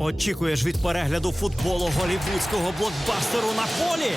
Очікуєш від перегляду футболу голівудського блокбастеру на полі?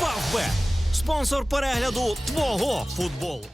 Фавбет спонсор перегляду твого футболу.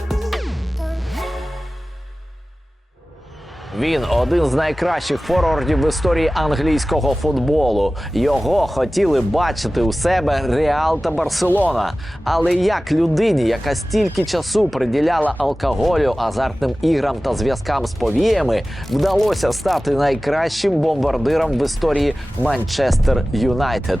Він один з найкращих форвардів в історії англійського футболу. Його хотіли бачити у себе Реал та Барселона. Але як людині, яка стільки часу приділяла алкоголю, азартним іграм та зв'язкам з повіями, вдалося стати найкращим бомбардиром в історії Манчестер Юнайтед.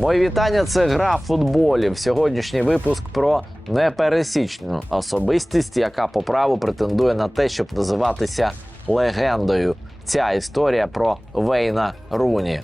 Мої вітання. Це гра футболів. Сьогоднішній випуск про непересічну особистість, яка по праву претендує на те, щоб називатися легендою. Ця історія про Вейна Руні.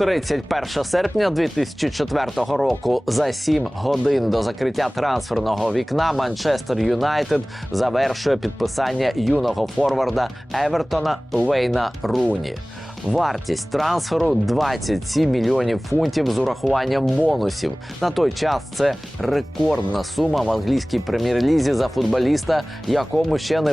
31 серпня 2004 року за 7 годин до закриття трансферного вікна Манчестер Юнайтед завершує підписання юного форварда Евертона Вейна Руні. Вартість трансферу 27 мільйонів фунтів з урахуванням бонусів. На той час це рекордна сума в англійській прем'єр-лізі за футболіста, якому ще не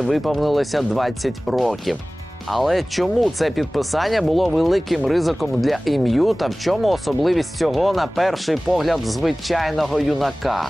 виповнилося 20 років. Але чому це підписання було великим ризиком для ім'ю та в чому особливість цього на перший погляд звичайного юнака?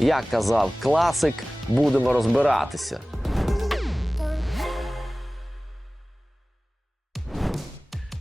Як казав класик, будемо розбиратися.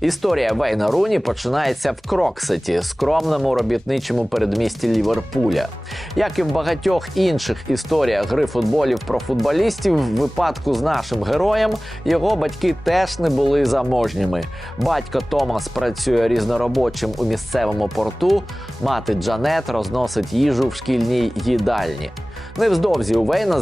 Історія Вейна Руні починається в Кроксеті, скромному робітничому передмісті Ліверпуля. Як і в багатьох інших історіях гри футболів про футболістів, в випадку з нашим героєм його батьки теж не були заможніми. Батько Томас працює різноробочим у місцевому порту, мати Джанет розносить їжу в шкільній їдальні. Невздовзі у Вейна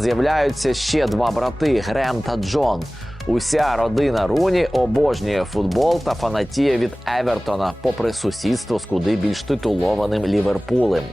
з'являються ще два брати Грем та Джон. Уся родина Руні обожнює футбол та фанатіє від Евертона, попри сусідство з куди більш титулованим Ліверпулем.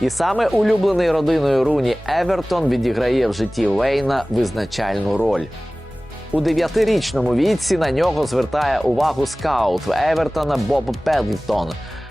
І саме улюблений родиною Руні Евертон відіграє в житті Вейна визначальну роль. У дев'ятирічному віці на нього звертає увагу скаут Евертона Боб Педлтон,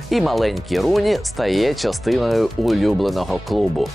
і маленький Руні стає частиною улюбленого клубу.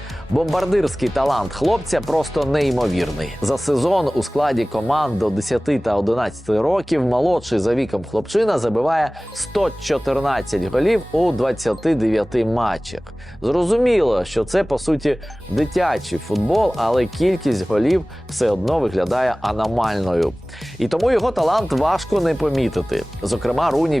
Бомбардирський талант хлопця просто неймовірний. За сезон у складі команд до 10 та 11 років молодший за віком хлопчина забиває 114 голів у 29 матчах. Зрозуміло, що це по суті дитячий футбол, але кількість голів все одно виглядає аномальною. І тому його талант важко не помітити. Зокрема, Руні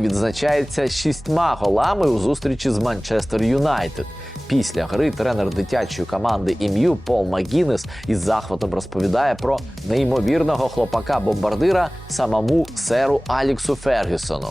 відзначається шістьма голами у зустрічі з Манчестер Юнайтед. Після гри тренер дитячої команди ім'ю Пол Магінес із захватом розповідає про неймовірного хлопака-бомбардира самому серу Аліксу Фергюсону.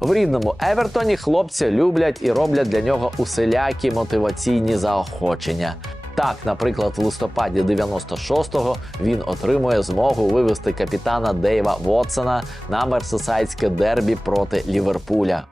В рідному Евертоні хлопця люблять і роблять для нього уселякі мотиваційні заохочення. Так, наприклад, в листопаді 96-го він отримує змогу вивести капітана Дейва Вотсона на мерсесайдське дербі проти Ліверпуля.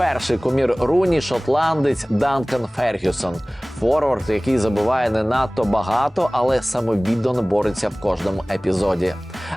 Перший кумір Руні шотландець Данкан Фергюсон, форвард, який забуває не надто багато, але самовіддано бореться в кожному епізоді.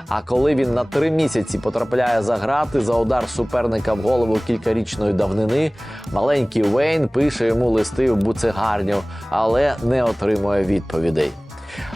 А коли він на три місяці потрапляє за грати за удар суперника в голову кількарічної давнини, маленький Вейн пише йому листи в буцегарню, але не отримує відповідей.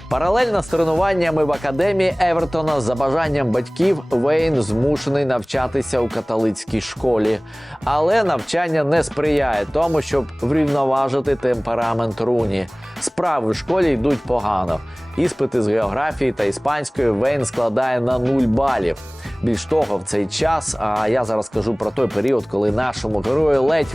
Паралельно з тренуваннями в академії Евертона за бажанням батьків Вейн змушений навчатися у католицькій школі, але навчання не сприяє тому, щоб врівноважити темперамент Руні. Справи в школі йдуть погано. Іспити з географії та іспанської Вейн складає на 0 балів. Більш того, в цей час, а я зараз кажу про той період, коли нашому герою ледь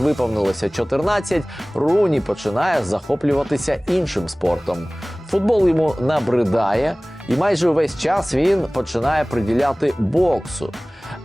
виповнилося 14, Руні починає захоплюватися іншим спортом. Футбол йому набридає, і майже увесь час він починає приділяти боксу.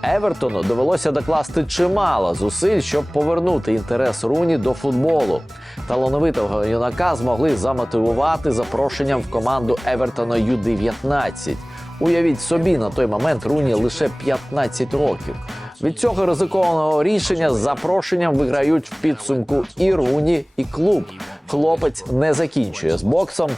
Евертону довелося докласти чимало зусиль, щоб повернути інтерес Руні до футболу. Талановитого юнака змогли замотивувати запрошенням в команду Евертона Ю-19. Уявіть собі, на той момент Руні лише 15 років. Від цього ризикованого рішення з запрошенням виграють в підсумку і Руні, і клуб. Хлопець не закінчує з боксом,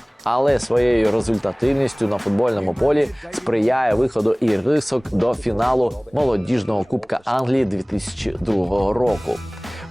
але своєю результативністю на футбольному полі сприяє виходу і рисок до фіналу молодіжного Кубка Англії 2002 року.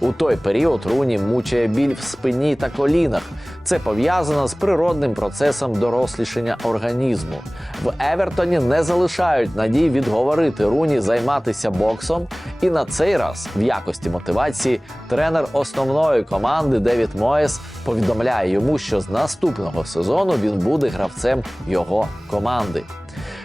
У той період Руні мучає біль в спині та колінах. Це пов'язано з природним процесом дорослішання організму. В Евертоні не залишають надій відговорити Руні займатися боксом. І на цей раз, в якості мотивації, тренер основної команди Девід Моєс повідомляє йому, що з наступного сезону він буде гравцем його команди.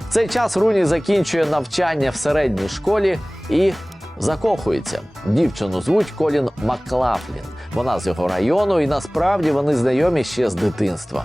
В цей час Руні закінчує навчання в середній школі і закохується. Дівчину звуть Колін Маклафлін. Вона з його району, і насправді вони знайомі ще з дитинства.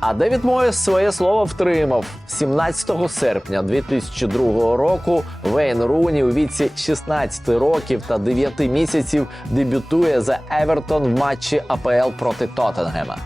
А Девід Моєс своє слово втримав 17 серпня 2002 року. Вейн Руні у віці 16 років та 9 місяців дебютує за Евертон в матчі АПЛ проти Тоттенгема.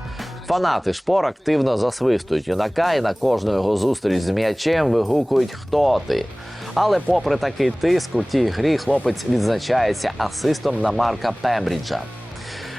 Фанати шпор активно засвистують юнака і на кожну його зустріч з м'ячем вигукують Хто ти? Але попри такий тиск у тій грі хлопець відзначається асистом на Марка Пембріджа.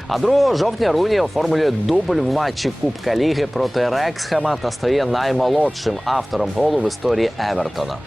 А 2 жовтня Руні оформлює дубль в матчі Кубка Ліги проти Рексхема та стає наймолодшим автором голу в історії Евертона.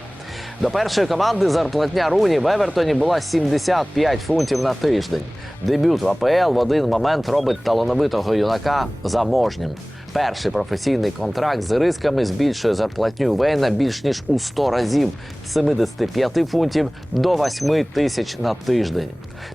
До першої команди зарплатня Руні в Евертоні була 75 фунтів на тиждень. Дебют в АПЛ в один момент робить талановитого юнака заможнім. Перший професійний контракт з рисками збільшує зарплатню Вейна більш ніж у 100 разів з 75 фунтів до 8 тисяч на тиждень.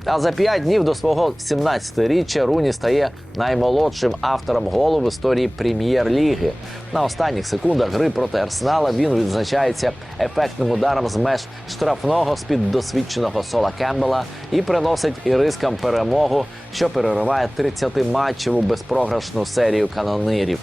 А за 5 днів до свого 17-річчя Руні стає наймолодшим автором голу в історії прем'єр-ліги. На останніх секундах гри проти Арсенала він відзначається ефектним ударом з меж штрафного з під досвідченого Сола Кембела і приносить ірискам перемогу, що перериває 30-матчеву безпрограшну серію канонирів.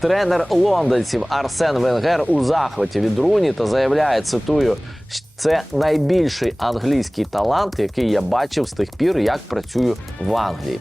Тренер лондонців Арсен Венгер у захваті від Руні та заявляє, цитую, це найбільший англійський талант, який я бачив з тих пір, як працюю в Англії.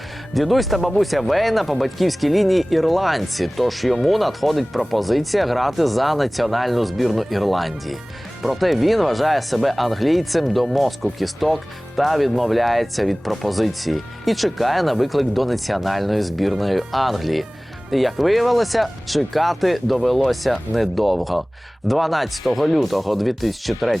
Дідусь та бабуся Вейна по батьківській лінії ірландці, тож йому надходить пропозиція грати за національну збірну Ірландії. Проте він вважає себе англійцем до мозку кісток та відмовляється від пропозиції і чекає на виклик до національної збірної Англії. Як виявилося, чекати довелося недовго. 12 лютого 2003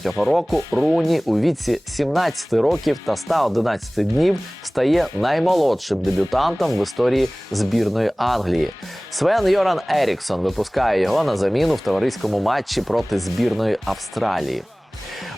року Руні у віці 17 років та 111 днів стає наймолодшим дебютантом в історії збірної Англії. Свен Йоран Еріксон випускає його на заміну в товариському матчі проти збірної Австралії.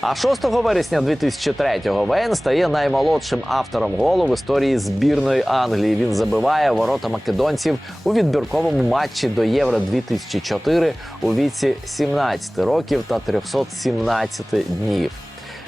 А 6 вересня 2003-го Вейн стає наймолодшим автором голу в історії збірної Англії. Він забиває ворота македонців у відбірковому матчі до Євро 2004 у віці 17 років та 317 днів.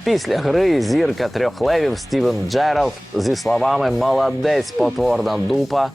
Після гри зірка трьох левів Стівен Джералд зі словами Молодець потворна дупа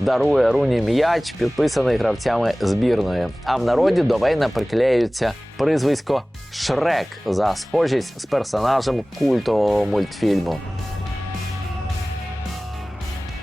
дарує руні м'яч, підписаний гравцями збірної. А в народі до Вейна приклеюється прізвисько Шрек за схожість з персонажем культового мультфільму.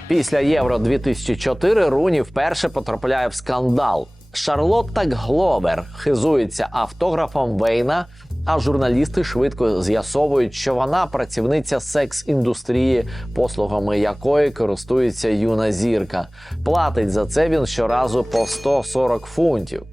Після Євро 2004 Руні вперше потрапляє в скандал. Шарлотта Гловер хизується автографом Вейна, а журналісти швидко з'ясовують, що вона працівниця секс-індустрії, послугами якої користується юна зірка. Платить за це він щоразу по 140 фунтів.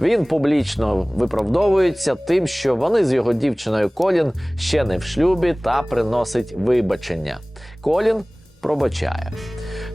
Він публічно виправдовується тим, що вони з його дівчиною Колін ще не в шлюбі та приносить вибачення. Колін пробачає.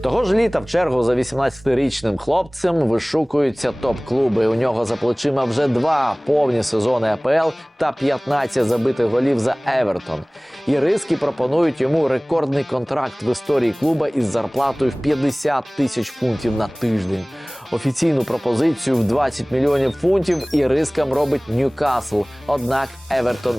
Того ж літа в чергу за 18-річним хлопцем вишукуються топ-клуби. У нього за плечима вже два повні сезони АПЛ та 15 забитих голів за Евертон. І риски пропонують йому рекордний контракт в історії клуба із зарплатою в 50 тисяч фунтів на тиждень. Офіційну пропозицію в 20 мільйонів фунтів і рискам робить Ньюкасл. Однак Евертон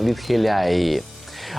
відхиляє її.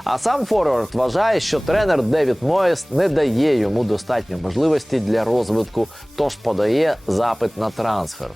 А сам Форвард вважає, що тренер Девід Моєс не дає йому достатньо можливості для розвитку, тож подає запит на трансфер.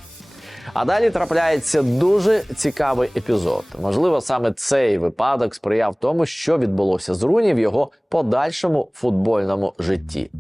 А далі трапляється дуже цікавий епізод. Можливо, саме цей випадок сприяв тому, що відбулося з Руні в його подальшому футбольному житті.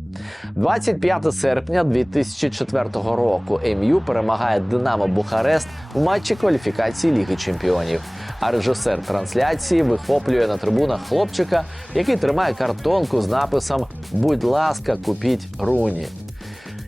25 серпня 2004 року МЮ перемагає Динамо Бухарест в матчі кваліфікації Ліги Чемпіонів. А режисер трансляції вихоплює на трибунах хлопчика, який тримає картонку з написом Будь ласка, купіть Руні.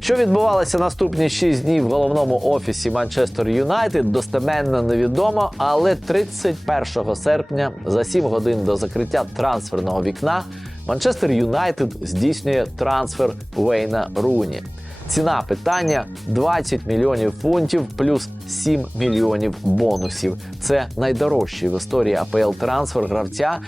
Що відбувалося наступні 6 днів в головному офісі Манчестер Юнайтед, достеменно невідомо, але 31 серпня, за 7 годин до закриття трансферного вікна, Манчестер Юнайтед здійснює трансфер Вейна Руні. Ціна питання 20 мільйонів фунтів плюс 7 мільйонів бонусів. Це найдорожчий в історії АПЛ трансфер гравця,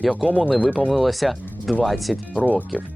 якому не виповнилося 20 років.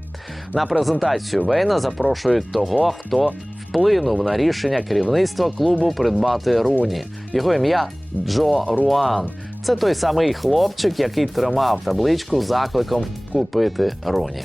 На презентацію Вейна запрошують того, хто вплинув на рішення керівництва клубу придбати Руні. Його ім'я Джо Руан. Це той самий хлопчик, який тримав табличку з закликом купити Руні.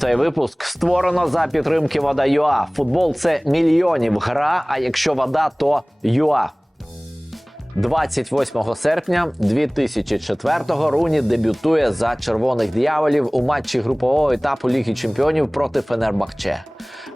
Цей випуск створено за підтримки Вода ЮА. Футбол це мільйонів гра. А якщо вода, то ЮА. 28 серпня 2004-го Руні дебютує за червоних дияволів у матчі групового етапу Ліги Чемпіонів проти Фенербахче.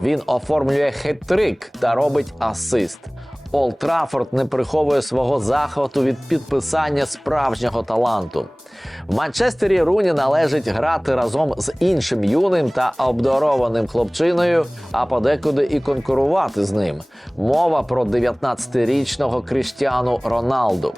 Він оформлює хет-трик та робить асист. Олд Траффорд не приховує свого захвату від підписання справжнього таланту. В Манчестері Руні належить грати разом з іншим юним та обдарованим хлопчиною, а подекуди і конкурувати з ним. Мова про 19-річного Кріштіану Роналду.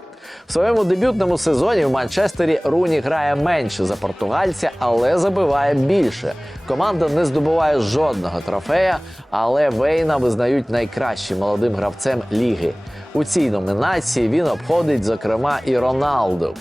В своєму дебютному сезоні в Манчестері Руні грає менше за португальця, але забиває більше. Команда не здобуває жодного трофея, але Вейна визнають найкращим молодим гравцем ліги. У цій номінації він обходить, зокрема, і Роналду.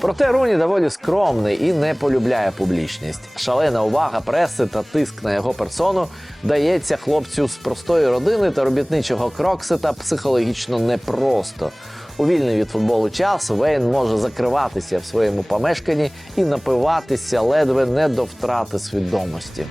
Проте Руні доволі скромний і не полюбляє публічність. Шалена увага преси та тиск на його персону дається хлопцю з простої родини та робітничого кроксита психологічно непросто. У вільний від футболу час Вейн може закриватися в своєму помешканні і напиватися ледве не до втрати свідомості.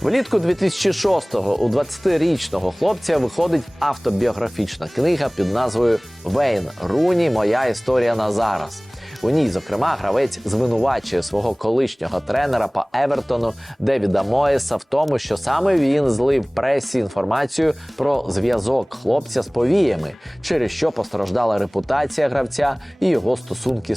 Влітку 2006-го у 20-річного хлопця виходить автобіографічна книга під назвою Вейн Руні Моя історія на зараз. У ній, зокрема, гравець звинувачує свого колишнього тренера по Евертону Девіда Моєса в тому, що саме він злив пресі інформацію про зв'язок хлопця з повіями, через що постраждала репутація гравця і його стосунки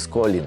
з Колін.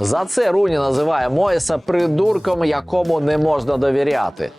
За це Руні називає Моєса придурком, якому не можна довіряти.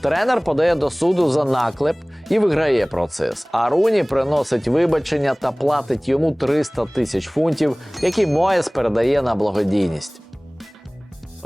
Тренер подає до суду за наклеп і виграє процес. А Руні приносить вибачення та платить йому 300 тисяч фунтів, які Моес передає на благодійність.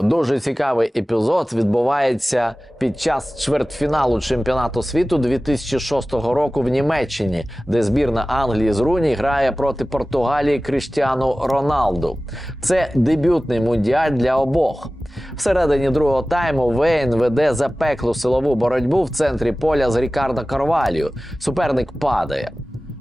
Дуже цікавий епізод відбувається під час чвертьфіналу чемпіонату світу 2006 року в Німеччині, де збірна Англії з Руні грає проти Португалії Кріштіану Роналду. Це дебютний мундіаль для обох. Всередині другого тайму Вейн веде запеклу силову боротьбу в центрі поля з Рікардо Карвалію. Суперник падає.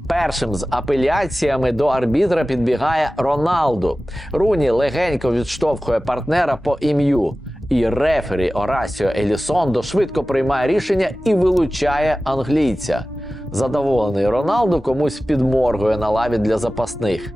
Першим з апеляціями до арбітра підбігає Роналду. Руні легенько відштовхує партнера по ім'ю. І рефері Орасіо Елісондо швидко приймає рішення і вилучає англійця. Задоволений Роналду комусь підморгує на лаві для запасних.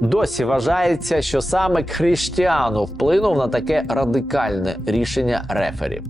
Досі вважається, що саме Кріштіану вплинув на таке радикальне рішення рефері.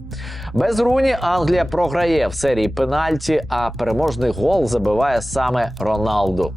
Без руні Англія програє в серії пенальті, а переможний гол забиває саме Роналду.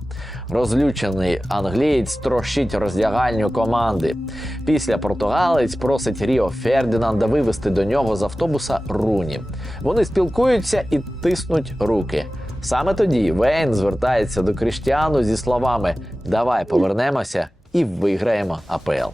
Розлючений англієць трощить роздягальню команди. Після португалець просить Ріо Фердінанда вивести до нього з автобуса руні. Вони спілкуються і тиснуть руки. Саме тоді Вейн звертається до Кріштіану зі словами Давай повернемося і виграємо АПЛ.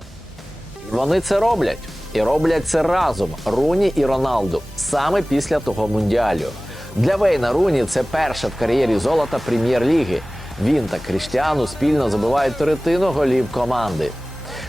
Вони це роблять. І роблять це разом Руні і Роналду саме після того мундіалю. Для Вейна Руні це перше в кар'єрі золота прем'єр-ліги. Він та Кріштіану спільно забивають третину голів команди.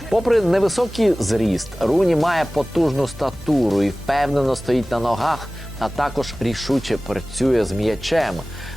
Попри невисокий зріст, Руні має потужну статуру і впевнено стоїть на ногах, а також рішуче працює з м'ячем.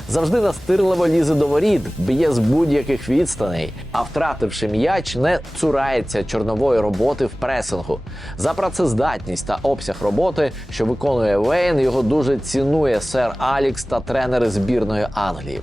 Завжди настирливо лізе до воріт, б'є з будь-яких відстаней, а втративши м'яч, не цурається чорнової роботи в пресингу. За працездатність та обсяг роботи, що виконує Вейн, його дуже цінує сер Алікс та тренери збірної Англії.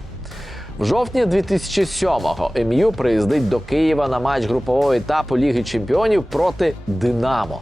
В жовтні 2007-го МЮ приїздить до Києва на матч групового етапу Ліги Чемпіонів проти Динамо.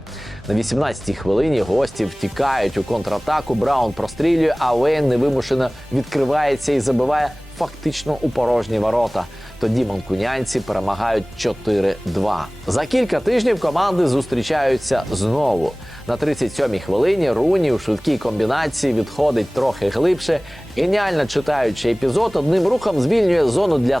На 18-й хвилині гості втікають у контратаку. Браун прострілює, а Вейн невимушено відкривається і забиває фактично у порожні ворота. Тоді манкунянці перемагають 4-2. За кілька тижнів команди зустрічаються знову. На 37-й хвилині Руні у швидкій комбінації відходить трохи глибше. Геніально читаючи епізод, одним рухом звільнює зону для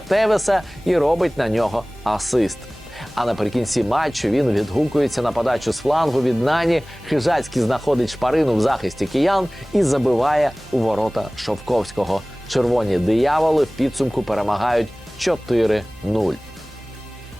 Тевеса і робить на нього асист. А наприкінці матчу він відгукується на подачу з флангу від Нані. Хижацький знаходить шпарину в захисті киян і забиває у ворота Шовковського. Червоні дияволи в підсумку перемагають 4-0.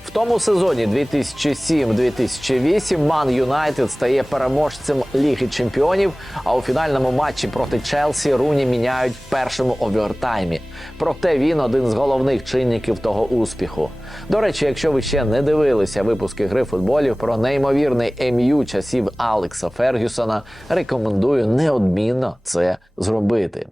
В тому сезоні 2007-2008 Ман Юнайтед стає переможцем Ліги Чемпіонів. А у фінальному матчі проти Челсі Руні міняють в першому овертаймі. Проте він один з головних чинників того успіху. До речі, якщо ви ще не дивилися випуски гри футболів про неймовірний МЮ часів Алекса Фергюсона, рекомендую неодмінно це зробити.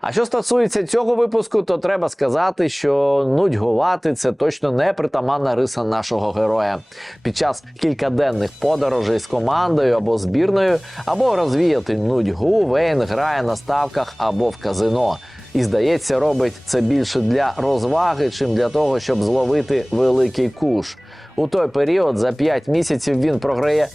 А що стосується цього випуску, то треба сказати, що нудьгувати це точно не притаманна риса нашого героя. Під час кількаденних подорожей з командою або збірною, або розвіяти нудьгу, Вейн грає на ставках або в казино. І здається, робить це більше для розваги, чим для того, щоб зловити великий куш. У той період за 5 місяців він програє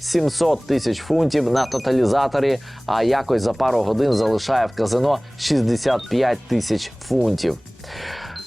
700 тисяч фунтів на тоталізаторі, а якось за пару годин залишає в казино 65 тисяч фунтів.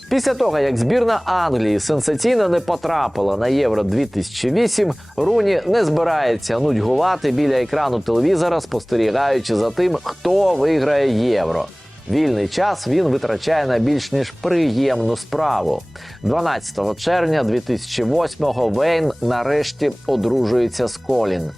Після того, як збірна Англії сенсаційно не потрапила на Євро 2008, Руні не збирається нудьгувати біля екрану телевізора, спостерігаючи за тим, хто виграє євро. Вільний час він витрачає на більш ніж приємну справу. 12 червня 2008-го Вейн нарешті одружується з Колін.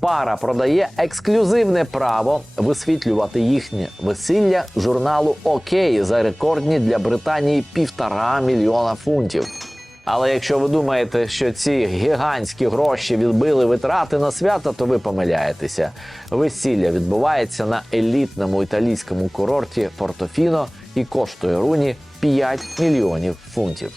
Пара продає ексклюзивне право висвітлювати їхнє весілля журналу «Окей» за рекордні для Британії півтора мільйона фунтів. Але якщо ви думаєте, що ці гігантські гроші відбили витрати на свята, то ви помиляєтеся. Весілля відбувається на елітному італійському курорті Портофіно і коштує руні 5 мільйонів фунтів.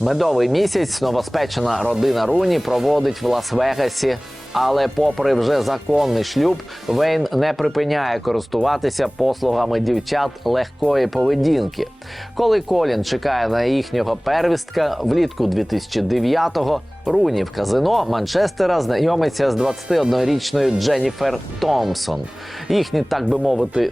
Медовий місяць новоспечена родина Руні проводить в Лас-Вегасі. Але, попри вже законний шлюб, Вейн не припиняє користуватися послугами дівчат легкої поведінки. Коли Колін чекає на їхнього первістка, влітку 2009-го Руні в казино Манчестера знайомиться з 21-річною Дженніфер Томпсон. Їхні, так би мовити,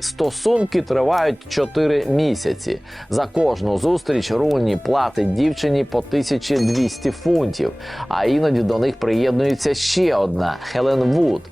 стосунки тривають 4 місяці. За кожну зустріч Руні платить дівчині по 1200 фунтів, а іноді до них приєднується ще одна Хелен Вуд.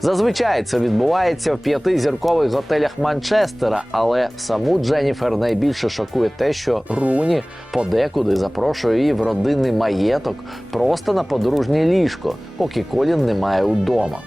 Зазвичай це відбувається в п'ятизіркових готелях Манчестера, але саму Дженніфер найбільше шокує те, що Руні подекуди запрошує її в родинний маєток просто на подружнє ліжко, поки Колін немає удома.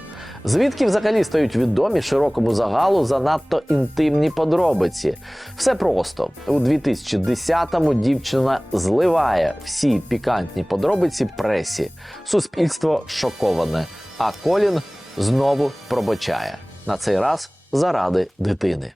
Звідки взагалі стають відомі широкому загалу занадто інтимні подробиці? Все просто у 2010-му дівчина зливає всі пікантні подробиці пресі. Суспільство шоковане, а Колін знову пробачає на цей раз заради дитини.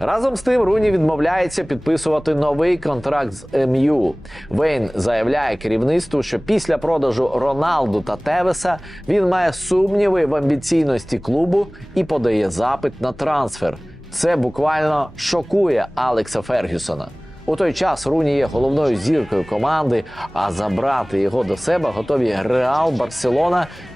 Разом з тим Руні відмовляється підписувати новий контракт з МЮ. Вейн заявляє керівництву, що після продажу Роналду та Тевеса він має сумніви в амбіційності клубу і подає запит на трансфер. Це буквально шокує Алекса Фергюсона. У той час Руні є головною зіркою команди, а забрати його до себе готові Реал, Барселона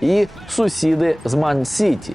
і сусіди з Ман-Сіті.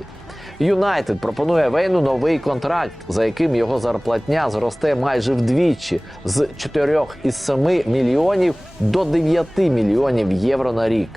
Юнайтед пропонує Вейну новий контракт, за яким його зарплатня зросте майже вдвічі з 4,7 мільйонів до 9 мільйонів євро на рік.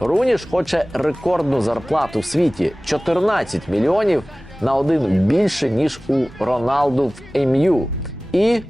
Руні ж хоче рекордну зарплату в світі 14 мільйонів на один більше ніж у Роналду в МЮ. І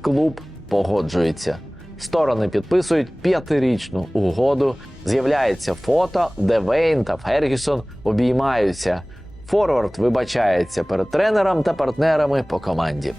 клуб погоджується. Сторони підписують п'ятирічну угоду. З'являється фото, де Вейн та Фергюсон обіймаються. Форвард вибачається перед тренером та партнерами по команді.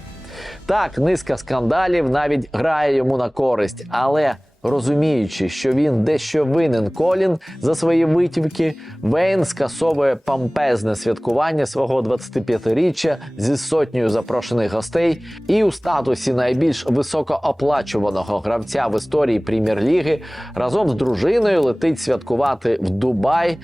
Так, низка скандалів навіть грає йому на користь, але розуміючи, що він дещо винен Колін за свої витівки, Вейн скасовує помпезне святкування свого 25-річчя зі сотнею запрошених гостей і у статусі найбільш високооплачуваного гравця в історії прем'єр-ліги разом з дружиною летить святкувати в Дубай,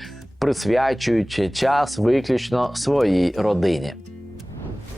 присвячуючи час виключно своїй родині.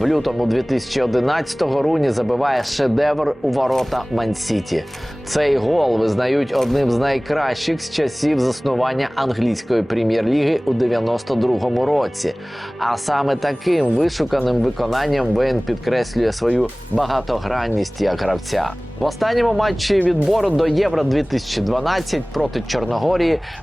В лютому 2011-го Руні забиває шедевр у ворота Ман-Сіті. Цей гол визнають одним з найкращих з часів заснування англійської прем'єр-ліги у 92-му році. А саме таким вишуканим виконанням Вейн підкреслює свою багатогранність як гравця. В останньому матчі відбору до Євро 2012 проти Чорногорії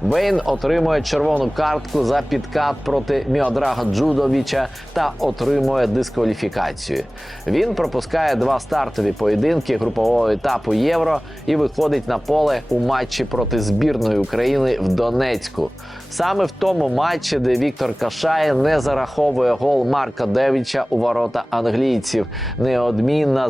Вейн отримує червону картку за підкат проти Міодрага Джудовича та отримує дискваліфікацію. Він пропускає два стартові поєдинки групового етапу Євро і виходить на поле у матчі проти збірної України в Донецьку. Саме в тому матчі, де Віктор Кашає не зараховує гол Марка Девіча у ворота англійців. Неодмінно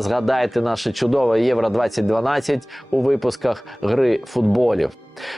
згадайте наше чудове Євро 2012 у випусках гри футболів.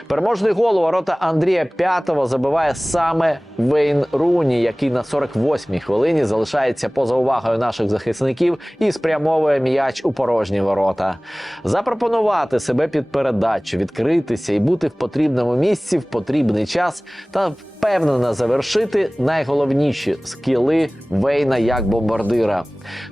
Переможний гол у ворота Андрія П'ятого забиває саме Вейн Руні, який на 48-й хвилині залишається поза увагою наших захисників і спрямовує м'яч у порожні ворота. Запропонувати себе під передачу, відкритися і бути в потрібному місці в потрібний час та впевнено завершити найголовніші скіли Вейна як бомбардира.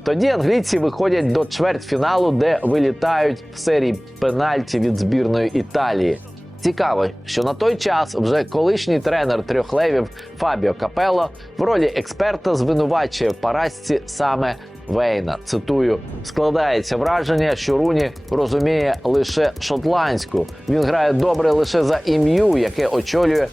Тоді англійці виходять до чвертьфіналу, де вилітають в серії пенальті від збірної Італії. Цікаво, що на той час вже колишній тренер трьох левів Фабіо Капелло в ролі експерта звинувачує в поразці саме Вейна. Цитую: складається враження, що Руні розуміє лише шотландську. Він грає добре лише за ім'ю, яке очолює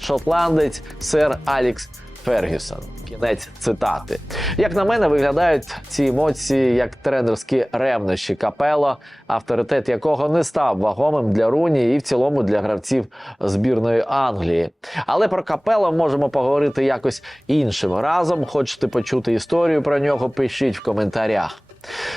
шотландець сер Алікс Фергюсон. Кінець цитати. Як на мене, виглядають ці емоції як тренерські ревнощі Капела, авторитет якого не став вагомим для Руні і в цілому для гравців збірної Англії. Але про Капело можемо поговорити якось іншим разом. Хочете почути історію про нього? Пишіть в коментарях.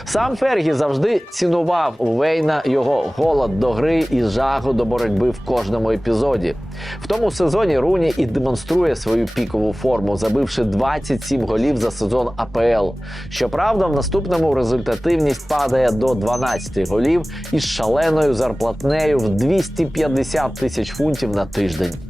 Сам Фергі завжди цінував у Вейна його голод до гри і жагу до боротьби в кожному епізоді. В тому сезоні Руні і демонструє свою пікову форму, забивши 27 голів за сезон АПЛ. Щоправда, в наступному результативність падає до 12 голів із шаленою зарплатнею в 250 тисяч фунтів на тиждень.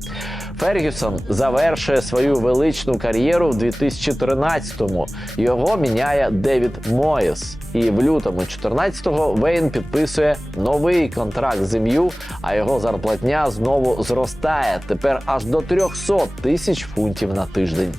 Фергюсон завершує свою величну кар'єру в 2013-му. Його міняє Девід Моєс. І в лютому 14-го Вейн підписує новий контракт з ім'ю, а його зарплатня знову зростає тепер аж до 300 тисяч фунтів на тиждень.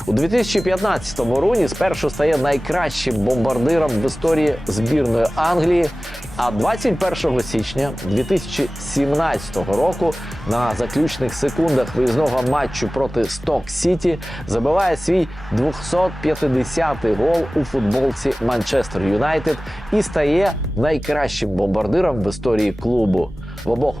У 2015-му Руні спершу стає найкращим бомбардиром в історії збірної Англії. А 21 січня 2017 року на заключних секундах виїзного матчу проти Сток Сіті забиває свій 250-й гол у футболці Манчестер Юнайтед і стає найкращим бомбардиром в історії клубу. В обох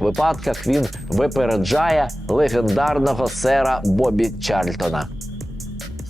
випадках він випереджає легендарного сера Бобі Чарльтона.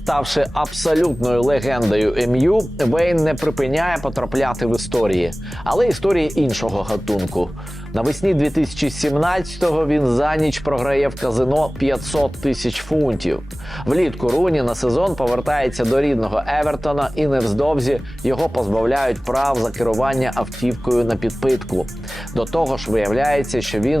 Ставши абсолютною легендою МЮ, Вейн не припиняє потрапляти в історії, але історії іншого гатунку. Навесні 2017-го він за ніч програє в казино 500 тисяч фунтів. Влітку Руні на сезон повертається до рідного Евертона, і невздовзі його позбавляють прав за керування автівкою на підпитку. До того ж, виявляється, що він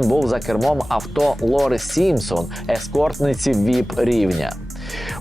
був за кермом авто Лори Сімпсон, ескортниці ВІП рівня.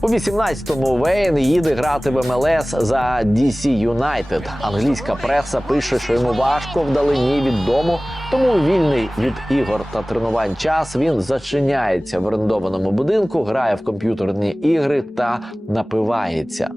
У 18-му Вейн їде грати в МЛС за DC United. Англійська преса пише, що йому важко вдалині від дому, тому вільний від ігор та тренувань час він зачиняється в орендованому будинку, грає в комп'ютерні ігри та напивається.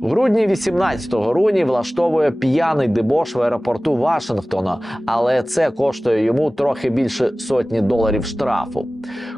В грудні 18-го Руні влаштовує п'яний дебош в аеропорту Вашингтона, але це коштує йому трохи більше сотні доларів штрафу.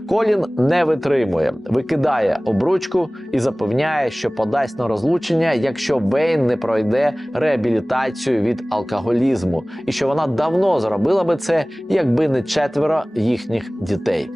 Колін не витримує, викидає обручку і запевняє, що подасть на розлучення, якщо Вейн не пройде реабілітацію від алкоголізму, і що вона давно зробила би це, якби не четверо їхніх дітей.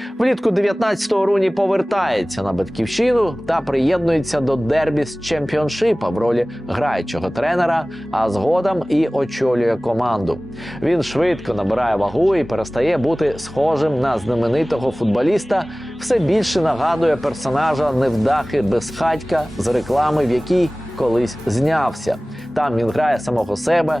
Влітку 19-го Руні повертається на батьківщину та приєднується до Дербіс Чемпіоншипа в ролі граючого тренера, а згодом і очолює команду. Він швидко набирає вагу і перестає бути схожим на знаменитого футболіста. Все більше нагадує персонажа невдахи безхатька з реклами, в якій колись знявся. Там він грає самого себе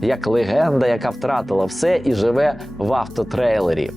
як легенда, яка втратила все і живе в автотрейлері.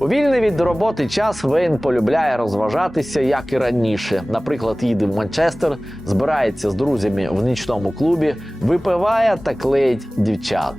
У вільний від роботи час Вейн полюбляє розважатися, як і раніше. Наприклад, їде в Манчестер, збирається з друзями в нічному клубі, випиває та клеїть дівчат.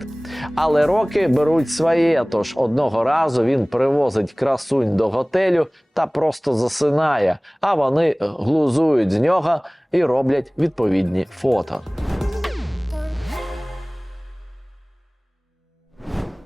Але роки беруть своє. Тож одного разу він привозить красунь до готелю та просто засинає, а вони глузують з нього і роблять відповідні фото.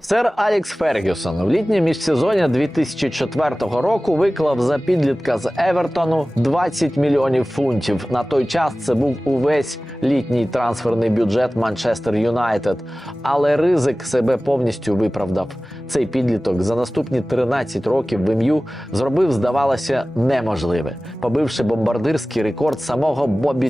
Сер Алікс Фергюсон в літнє міжсезоння 2004 року виклав за підлітка з Евертону 20 мільйонів фунтів. На той час це був увесь літній трансферний бюджет Манчестер Юнайтед. Але ризик себе повністю виправдав. Цей підліток за наступні 13 років в ім'ю зробив, здавалося, неможливе, побивши бомбардирський рекорд самого Бобі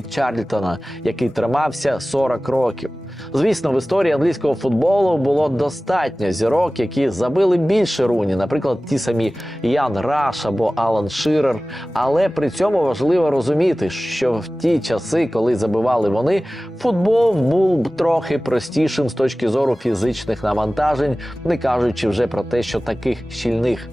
Чарльтона, який тримався 40 років. Звісно, в історії англійського футболу було достатньо зірок, які забили більше руні, наприклад, ті самі Ян Раш або Алан Ширер. Але при цьому важливо розуміти, що в ті часи, коли забивали вони, футбол був трохи простішим з точки зору фізичних навантажень, не кажучи вже про те, що таких щільних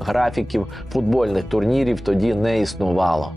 графіків футбольних турнірів тоді не існувало.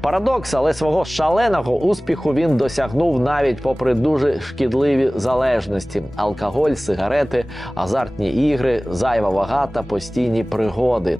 Парадокс, але свого шаленого успіху він досягнув навіть попри дуже шкідливі залежності: алкоголь, сигарети, азартні ігри, зайва вага та постійні пригоди.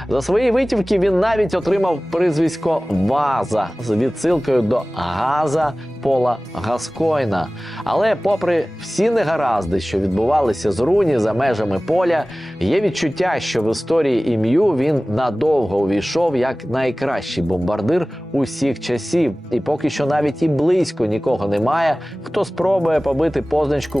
За свої витівки він навіть отримав прізвисько Ваза з відсилкою до Газа Пола Гаскойна. Але, попри всі негаразди, що відбувалися з Руні за межами поля, є відчуття, що в історії ім'ю він надовго увійшов як найкращий бомбардир усіх часів, і поки що навіть і близько нікого немає, хто спробує побити позначку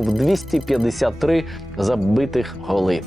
в 253 забитих голи.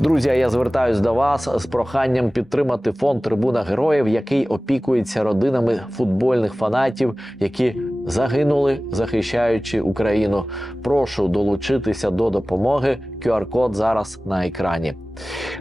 Друзі, я звертаюсь до вас з проханням підтримати фонд Трибуна Героїв, який опікується родинами футбольних фанатів, які загинули, захищаючи Україну. Прошу долучитися до допомоги. QR-код зараз на екрані.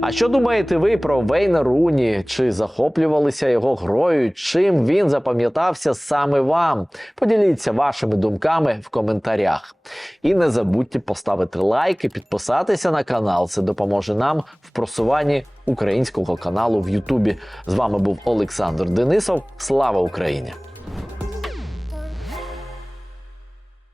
А що думаєте ви про Вейна Руні? Чи захоплювалися його грою? Чим він запам'ятався саме вам? Поділіться вашими думками в коментарях. І не забудьте поставити лайк і підписатися на канал. Це допоможе нам в просуванні українського каналу в Ютубі. З вами був Олександр Денисов. Слава Україні!